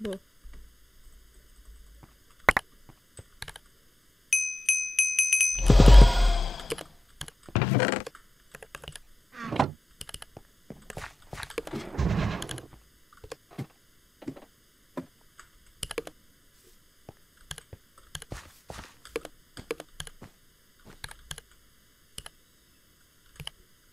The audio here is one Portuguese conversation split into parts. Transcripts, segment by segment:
Bo.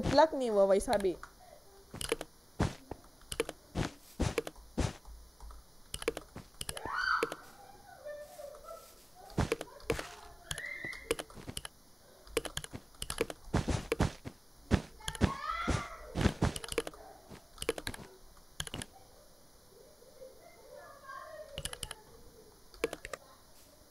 você plug me, vai saber.